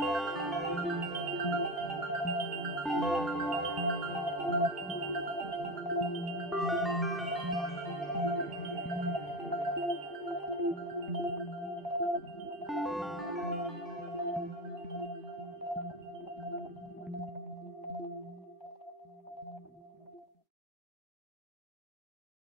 Música